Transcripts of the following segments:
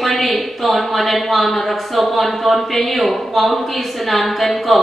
ไปนี่ตอนวันนวานรักโซปอนตอนเป็นอยู่วังกีสนานกันก็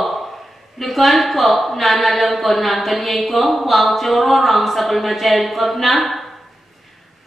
ดูกันก็นานาลงก็นานกันยังก็วังโจรรังสับลมาเจนก็นะ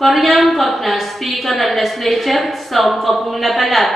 กอรยังก็นะสปีกเกอร์และเลสเลเจอร์สองก็พุ่งลับลับ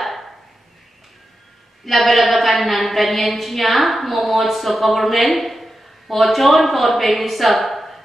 ลับลับกันนานกันยังเชียมมอดสกอร์เมนโอจอนก็เป็นอยู่สัก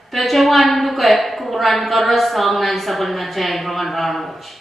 เพื่อจะวันดูกันกูรันก็รักสองนั้นสับลมาเจนรังรังรัง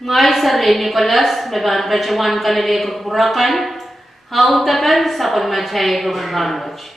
ngay sa Nicholas meban pechawan kalile kukurakan hautakan sapon macai roman ranwach.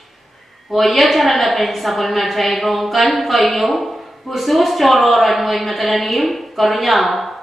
Hoya cara lapen sapon macai rongkan kayo khusus cororan moy matalanim kornyaw.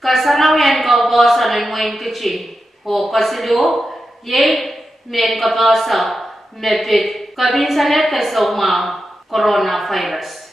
Kasarawian kau basa ng moy kichi. Ho kasido ye men kabasa mepit kabinsalet ka soma coronavirus.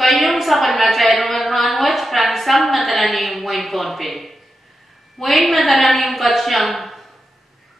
கையும் சபல்லாச்சாயிரம் நான்வச் பிரான்சம் மதலனியும் மொயின் போன்பே மொயின் மதலனியும் கட்சியம்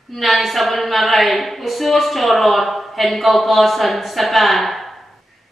nan sabon maray uso storor hen kauposan sa pan.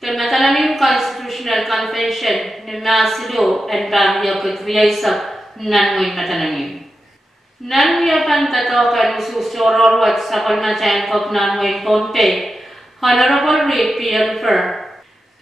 Tumatalanin Constitutional Convention ni Masilo and Pamya Kutviyaysa nan mo'y matalanin. Nan mo'y pantato kan uso storor wat sa kalmatsayan kop nan mo'y ponte. Honorable Ray P. Fur,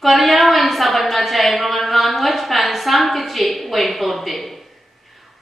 Karyawan saban na chay rongan ranwach pansang kichi wen ponte.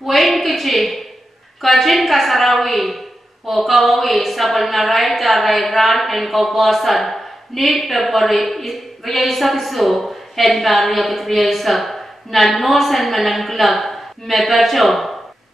Wen kichi kachin kasarawi o kawawi sa palnaray taray ran and kaupasan ni pepori riya isa kisu hen ba riya kit riya isa nan no san manan club me pacho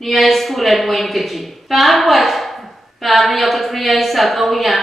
ni high school and wayne kichi. Par wat par riya kit riya isa kawiya.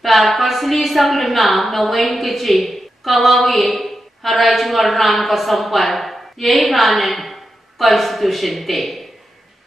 Par kasli sang lima na wayne kichi kawawi haray chungal ran ka sampal yay ranen constitution day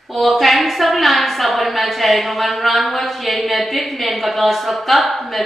O kan sablan sabon ma chay roman ran wa chay me pit men ka ba sa kap me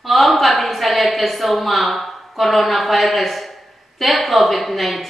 hom ka bin salet ke so ma coronavirus te COVID-19.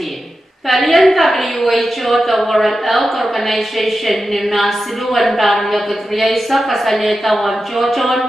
Palian WHO the World Health Organization ni na siluan barya ketriya isa kasaleta wan chochon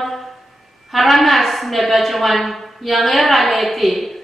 haramas me bacawan yang era leti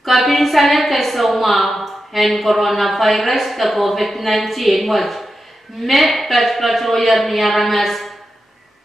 kapin salet ke so ma and coronavirus the COVID-19. Watch met pachpachoya niyaramas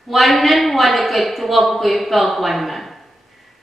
wannen walike tuwa bukoy pa wanman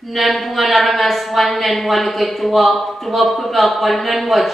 nan bunga naramas wannen walike tuwa tuwa bukoy pa wanman wach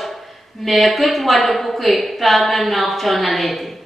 mekit wale bukoy pa man nak chonaleti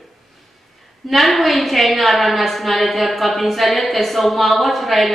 nan wen chay naramas nalete kapin salete so mawach ray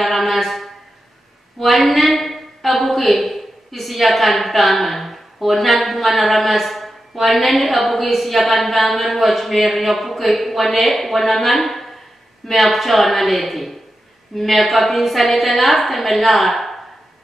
naramas wannen abukoy isiyakan paman o nan bunga naramas Wanan abugi siyakan bangan wach mer yopuke wane wanaman me apchon aleti. Me kapin sanitalar temelar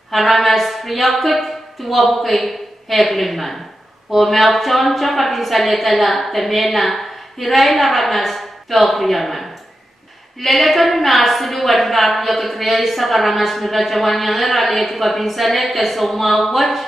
haramas riyakut tuwabuke hebliman. O me apchon cha kapin sanitala temena hiray ramas topriyaman. Lelekan masulu wan bak yakut riyay sa karamas nagachawan yang era letu kapin sanet ke soma wach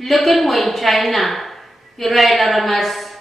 lekan wa China. Irai ramas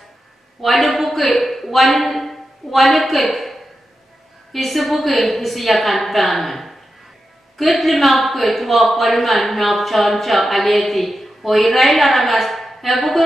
wale buke wan wale kek isi buke isi yakan pama ket lima ke tua palman na chan cha aleti o irai ramas he buke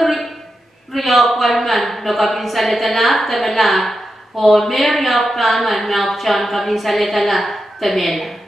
riya palman no kapin saletana tamala o mer ya pama na chan kapin saletana tamela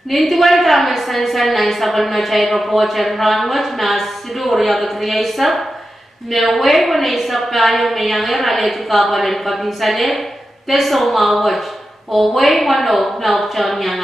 Nintuan kami san-san na isa kalma chay ropo chan ranwat na sidur ya katriya isa. Me we ko nei sapayo me yang era le tu ka balen ka binsale te so ma watch o we wano na option yang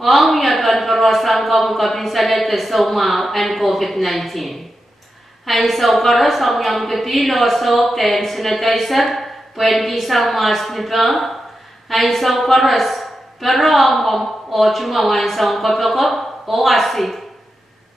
aleti Palian tabri we jo bil bachawanta hiran ka we koi ong ya kan karosang ka mu ka binsale te so ma and COVID-19 Hain so karo som yang pipilo so ten sanitizer pwede kisang mas nipa Hain so karos pero o cuma wan ko ko o asi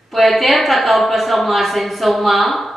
Puede kata pasama sen soma.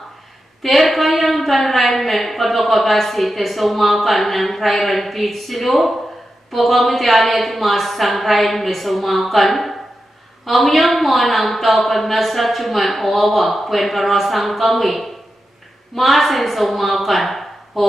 Ter kayang panrain me pagkakabasi te soma kan ng rairan pit silo. Pagkami te ali at mas sang rain me soma kan. Ang yang mo nang tao kan nasa cuma owa puen parasang kami. Masen soma kan. Ho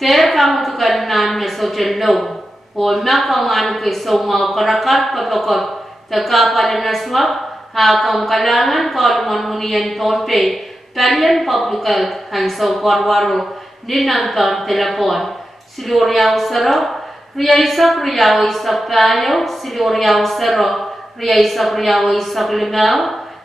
ter kamu tu kan nan me so lo. Ho nakaman ke soma karakat pagkakot. Tekapan na swak hakam kalangan kalman munian tonpe talian publikal hanso korwaro kan telepon siluriaw sero ria isak riaw isak payo siluriaw sero ria isak riaw isak limau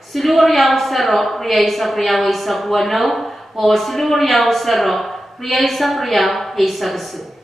siluriaw sero ria isak riaw isak wano o siluriaw sero ria isak riaw isak su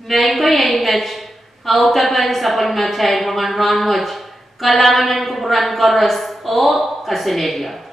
Mengko yang image, au tapan sa pagmachay mga ranwaj, kalangan ng kuburan koros o kasenedya.